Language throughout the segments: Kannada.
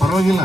ಪರವಾಗಿಲ್ಲ.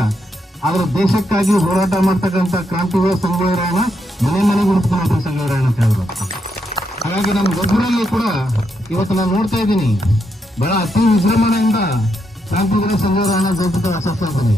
ಆದ್ರೆ ದೇಶಕ್ಕಾಗಿ ಹೋರಾಟ ಮಾಡ್ತಕ್ಕಂಥ ಕ್ರಾಂತಿಗಳ ಸಂಗೊಳ್ಳಿರಾಯಣ ಮನೆ ಮನೆಗೂ ಸಂಗೊಳ್ಳಿರಾಯಣ ಅಂತ ಹೇಳಿದ್ರು ಹಾಗಾಗಿ ನಮ್ಮ ಒಬ್ಬರಲ್ಲಿ ಕೂಡ ಇವತ್ತು ನಾನು ನೋಡ್ತಾ ಇದ್ದೀನಿ. ಬಹಳ ಅತಿ ವಿಜೃಂಭಣೆಯಿಂದ ಶಾಂತಿಗಿರ ಸಂಗೊಳ್ಳಿರಾಯಣ ಜಯಂತಿ ಆಚರಿಸ್ತಾ ಇದ್ದೀನಿ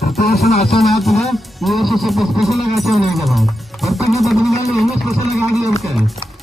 ಪ್ರತಿ ವರ್ಷ ಆಚರಣೆ ಆಗ್ತದೆ. ಈ ವರ್ಷ ಸ್ವಲ್ಪ ಸ್ಪೆಷಲ್ ಆಗಿ ಆಚರಣೆ ಆಗಿದೆ. ಬರ್ತಕ್ಕಂಥ ದಿನಗಳಲ್ಲಿ ಇನ್ನೂ ಸ್ಪೆಷಲ್ ಆಗಿ ಆಗಲಿ ಇರುತ್ತೆ.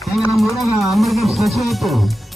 ಹೆಂಗೆ ನಮ್ಮ ಊರಾಗ ಅಂಬೇಡ್ಕರ್ ಸ್ಪೆಷಲ್ ಇತ್ತು.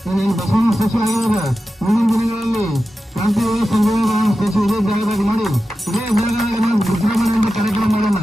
ಏನು ಬಸವಣ್ಣ ಸ್ಟ್ಯಾಚ್ಯೂ ಆಗಿರೋದು ಮುಂದಿನ ದಿನಗಳಲ್ಲಿ ಕ್ರಾಂತಿಗಳ ಸಂಗೊಳ್ಳಿರಾಯಣ ಸ್ಪೆಷಲ್ ಇದೇ ಜಾಗದಾಗ ಮಾಡಿ ಇದೇ ಜಾಗದಾಗ ನಾವು ವಿಜೃಂಭಣೆಯಿಂದ ಕಾರ್ಯಕ್ರಮ ಮಾಡೋಣ.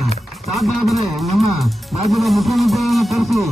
ಸಾಧ್ಯ ಆದರೆ ನಮ್ಮ ರಾಜ್ಯದ ಮುಖ್ಯಮಂತ್ರಿಗಳನ್ನು ಕರೆಸಿ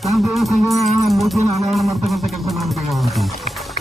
ಕ್ರಾಂತಿಗಳ ಸಂಗೊಳ್ಳಿರಾಯಣ ಮೂರ್ತಿಯನ್ನು ಅನಾವರಣ ಮಾಡ್ತಕ್ಕಂಥ ಕೆಲಸ ಮಾಡಬೇಕಾಗುತ್ತೆ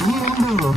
ಈ ಒಂದು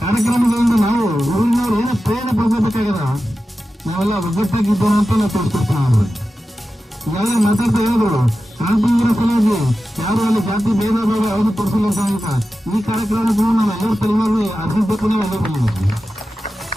ಕಾರ್ಯಕ್ರಮಗಳಿಂದ ನಾವು ಊರಿನವ್ರು ಏನೋ ಪ್ರೇರಣೆ ಪಡ್ಕೋಬೇಕಾಗದ ನಾವೆಲ್ಲ ಒಗ್ಗಟ್ಟಾಗಿದ್ದೇವೆ ಅಂತ ನಾವು ತೋರಿಸ್ಕೊಡ್ತೀವಿ ನಾವು. ಈಗಾಗಲೇ ಮಾತಾಡ್ತಾ ಹೇಳಿದ್ರು ಕ್ರಾಂತಿವೀರ ಸಲುವಾಗಿ ಯಾರು ಅಲ್ಲಿ ಜಾತಿ ಭೇದ ಭಾವ ಯಾವುದು ತೋರಿಸಿಲ್ಲ ಅಂತ ಈ ಕಾರ್ಯಕ್ರಮಕ್ಕೂ ನಾವು ಎಲ್ಲರ ತಲೆಮಾರಲ್ಲಿ ಅರ್ಹಿಸಬೇಕು ನಾವು ಎಲ್ಲರೂ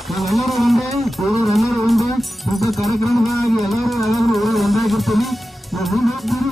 ನಾವೆಲ್ಲರೂ ಒಂದೇ ಊರವರೆಲ್ಲರೂ ಒಂದೇ, ಇಂಥ ಕಾರ್ಯಕ್ರಮಗಳಾಗಿ ಎಲ್ಲರೂ ಎಲ್ಲರೂ ಊರು ಒಂದಾಗಿರ್ತೀವಿ. ನಾವು ಮುಂದೆ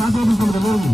ಮಾತಾಡ್ತೀನಿ ಎಲ್ಲರಿಗೂ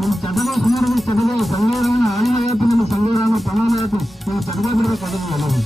ನಮ್ಮ ಚಟದ ಸುಮಾರು ಚಟದ ಸಂಘರಾಯಣ ಆಳಿನ ಆಯ್ತು ನಮ್ಮ ಸಂಘರಾಯಣ ಪ್ರಮಾಣ ಆಯ್ತು ನೀವು ಚಟದ ಬಿಡಬೇಕು ಅದನ್ನು ಎಲ್ಲರೂ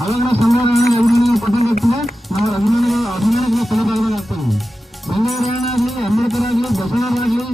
ಅವಾಗ ನಾವು ಸಂಘರಾಯಣ ಅಭಿಮಾನಿಗಳು ಕೊಟ್ಟಂಗೆ ಆಗ್ತದೆ ನಾವು ಅಭಿಮಾನಿಗಳು ಅಭಿಮಾನಿಗಳ ತಲೆಭಾಗದಾಗ ಆಗ್ತದೆ ಸಂಘರಾಯಣ ಆಗಲಿ ಅಂಬೇಡ್ಕರ್ ಆಗಲಿ ಬಸವಣ್ಣರಾಗಲಿ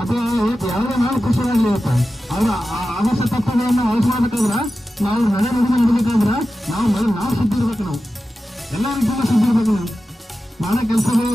ಅಥವಾ ಯಾವುದೇ ನಾವು ಪುರುಷರಾಗಲಿ ಇವತ್ತು ಅವರ ಆದರ್ಶ ತತ್ವಗಳನ್ನು ಅಳಿಸ್ಬೇಕಾದ್ರೆ ನಾವು ನಡೆ ನುಡಿದು ನಡಬೇಕಾದ್ರೆ ಎಲ್ಲ ಇರ್ಬೇಕು ನಾವು ಮಾಡೋ ಕೆಲಸಗಳು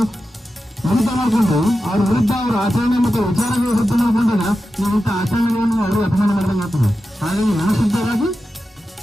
ನಡೀತಾ ಮಾಡಿಕೊಂಡು ಅವ್ರ ವಿರುದ್ಧ ಅವರ ಆಚರಣೆ ಮತ್ತು ವಿಚಾರಗಳು ವಿರುದ್ಧ ಮಾಡಿಕೊಂಡಾಗ ನಾವು ಇಂಥ ಆಚರಣೆಗಳನ್ನು ಅವರು ಅಭಿಮಾನ ಮಾಡಿದಂಗೆ ಆಗ್ತದೆ. ಹಾಗಾಗಿ ಮನ ಶುದ್ಧವಾಗಿ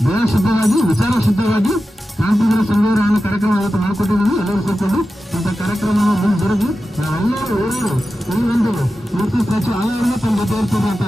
ದೇಹ ಶುದ್ಧವಾಗಿ ವಿಚಾರ ಶುದ್ಧವಾಗಿ ಕ್ರಾಂತಿವೀರ ಸಂವಿಧಾನ ಕಾರ್ಯಕ್ರಮ ಇವತ್ತು ಮಾಡಿಕೊಟ್ಟಿದ್ದೀವಿ. ಎಲ್ಲರೂ ಸೇರಿಕೊಂಡು ಇಂಥ ಕಾರ್ಯಕ್ರಮವನ್ನು ಮುಂದೆ ಜರುಗಿ ನಾವೆಲ್ಲರೂ ಎಲ್ಲರೂ ಈ ಒಂದು ಮೂರ್ತಿ ಸ್ಟ್ಯಾಚು ಆಯಾರನ್ನ ತಮ್ಮ ಇರ್ತದೆ ಅಂತ